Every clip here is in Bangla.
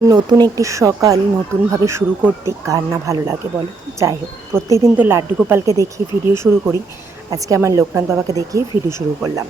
নতুন একটি সকাল নতুনভাবে শুরু করতে কার না ভালো লাগে বলো? যাই হোক, প্রত্যেকদিন তো লাড্ডু গোপালকে দেখিয়ে ভিডিও শুরু করি। আজকে আমার লোকনাথ বাবাকে দেখিয়ে ভিডিও শুরু করলাম।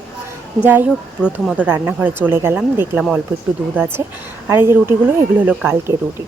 যাই হোক, প্রথমত রান্নাঘরে চলে গেলাম, দেখলাম অল্প একটু দুধ আছে। আর এই যে রুটিগুলো, এগুলো হলো কালকে রুটি।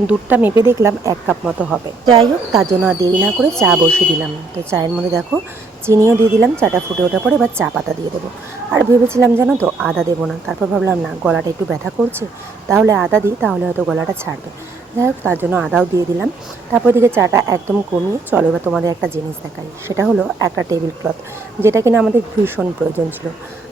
দুধটা মেপে দেখলাম এক কাপ মতো হবে। যাই হোক, তার জন্য আর দেরি না করে চা বসিয়ে দিলাম। তো চায়ের মধ্যে দেখো, চিনিও দিয়ে দিলাম, চাটা ফুটে ওঠার পরে এবার চা পাতা দিয়ে দেবো। আর ভেবেছিলাম জানো তো আদা দেবো না, তারপর ভাবলাম, না, গলাটা একটু ব্যথা করছে, তাহলে আদা দিই, তাহলে হয়তো গলাটা ছাড়বে। যাই হোক, তার জন্য আদাও দিয়ে দিলাম। তারপর দিকে চাটা একদম কমিয়ে, চলো এবার তোমাদের একটা জিনিস দেখাই। সেটা হলো একটা টেবিল ক্লথ, যেটা কিনা আমাদের ভীষণ প্রয়োজন ছিল।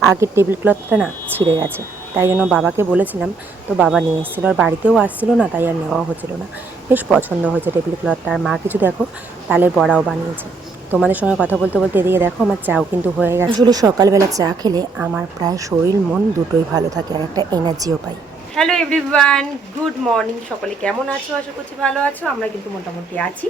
আগের টেবিল ক্লথটা না ছিঁড়ে গেছে। তাই জন্য বাবাকে বলেছিলাম তো বাবা নিয়ে এসেছিল আর বাড়িতেও আসছিল না তাই আর নেওয়া হচ্ছিল না। বেশ পছন্দ হয়েছে টেবিল ক্লথটা আর মা কিছু দেখো তালের বড়াও বানিয়েছে। তোমাদের সঙ্গে কথা বলতে বলতে এদিকে দেখো আমার চাও কিন্তু হয়ে গেছে। আসলে সকালবেলা চা খেলে আমার প্রায় শরীর মন দুটোই ভালো থাকে আর একটা এনার্জিও পাই। হ্যালো এভরিওয়ান গুড মর্নিং সকলে কেমন আছো? আশা করছি ভালো আছো। আমরা কিন্তু মোটামুটি আছি।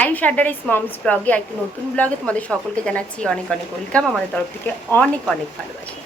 আয়ুষ আড্ডার এই মমস ব্লগে একটি নতুন ব্লগে তোমাদের সকলকে জানাচ্ছি অনেক অনেক ওয়েলকাম আমাদের তরফ থেকে অনেক অনেক ভালোবাসা।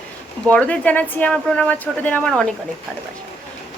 বড়দের জানাচ্ছি আমার প্রণাম, আর ছোটদের আমার অনেক অনেক ভালোবাসা।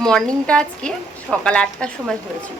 মর্নিংটা আজকে সকাল আটটার সময় হয়েছিল।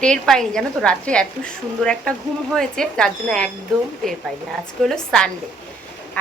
টের পাইনি, জানো তো, রাত্রে এত সুন্দর একটা ঘুম হয়েছে, যার জন্য একদম টের পাইনি। আজকে হলো সানডে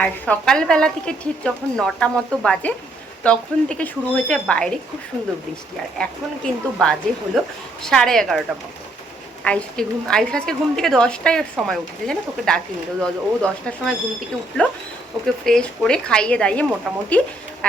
আর সকালবেলা থেকে ঠিক যখন নটা মতো বাজে, তখন থেকে শুরু হয়েছে বাইরে খুব সুন্দর বৃষ্টি। আর এখন কিন্তু বাজে হলো সাড়ে এগারোটা মতো। আয়ুষকে ঘুম আয়ুষ আজকে ঘুম থেকে দশটায় সময় উঠেছে, জানো তোকে ডাকিনি। ও দশটার সময় ঘুম থেকে উঠল ওকে ফ্রেশ করে খাইয়ে দাইয়ে মোটামুটি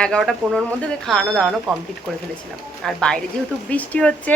এগারোটা পনেরোর মধ্যে ওকে খাওয়ানো দাওয়ানো কমপ্লিট করে ফেলেছিলাম। আর বাইরে যেহেতু বৃষ্টি হচ্ছে,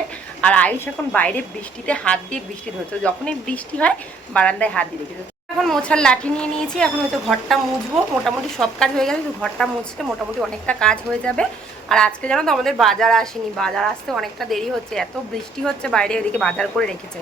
আর আয়ুষ এখন বাইরে বৃষ্টিতে হাত দিয়ে বৃষ্টি ধরছে। যখনই বৃষ্টি হয়, বারান্দায় হাত দিয়ে রেখেছে এখন মোছার লাঠি নিয়ে নিয়েছি, এখন হয়তো ঘরটা মুছবো। মোটামুটি সব কাজ হয়ে গেছে ঘরটা মুছতে মোটামুটি অনেকটা কাজ হয়ে যাবে। আর আজকে জানো তো আমাদের বাজার আসেনি। বাজার আসতে অনেকটা দেরি হচ্ছে। এত বৃষ্টি হচ্ছে বাইরে ওদিকে বাজার করে রেখেছে।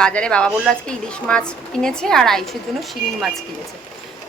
বাজারে বাবা বলল আজকে ইলিশ মাছ কিনেছে, আর আয়ুষের জন্য শিঙি মাছ কিনেছে।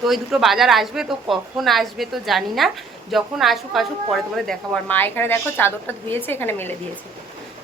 তো ওই দুটো বাজার আসবে, তো কখন আসবে তো জানি না যখন আসুক আসুক, পরে তোমাদের দেখাবো আর মা এখানে দেখো, চাদরটা ধুয়েছে, এখানে মেলে দিয়েছে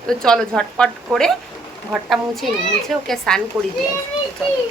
তো চলো ঝটপট করে ঘরটা মুছে নিই, মুছে ওকে স্নান করিয়ে দিয়ে। চলো।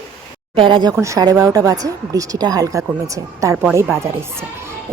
যখন সাড়ে বারোটা বাজে, বৃষ্টিটা হালকা কমেছে, তারপরেই বাজার এসছে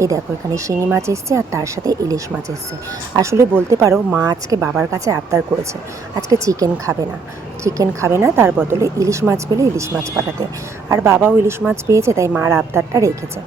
এই দেখো, এখানে শিঙি মাছ এসছে আর তার সাথে ইলিশ মাছ এসছে। আসলে বলতে পারো, মা আজকে বাবার কাছে আবদার করেছে, আজকে চিকেন খাবে না। চিকেন খাবে না, তার বদলে ইলিশ মাছ পেলে ইলিশ মাছ পাঠাতে। আর বাবাও ইলিশ মাছ পেয়েছে, তাই মার আবদারটা রেখেছে।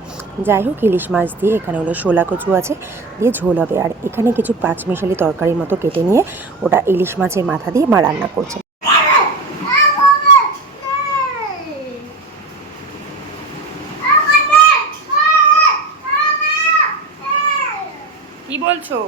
যাই হোক, ইলিশ মাছ দিয়ে এখানে হলো শোলা কচু আছে, দিয়ে ঝোল হবে। আর এখানে কিছু পাঁচ মিশালি তরকারির মতো কেটে নিয়ে ওটা ইলিশ মাছের মাথা দিয়ে মা রান্না করছে। কি বলছো?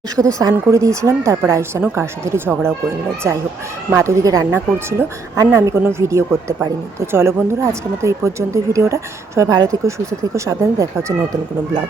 আয়ুষকে তো স্নান করে দিয়েছিলাম, তারপর আয়ুষ যেন কার সাথে একটু ঝগড়াও করে নিল। যাই হোক, মা তো ওদিকে রান্না করছিল, আর না আমি কোনো ভিডিও করতে পারিনি। তো চলো বন্ধুরা, আজকের মতো এই পর্যন্ত ভিডিওটা। সবাই ভালো থেকো, সুস্থ থেকো, সাবধানে দেখা হচ্ছে নতুন কোনো ব্লগ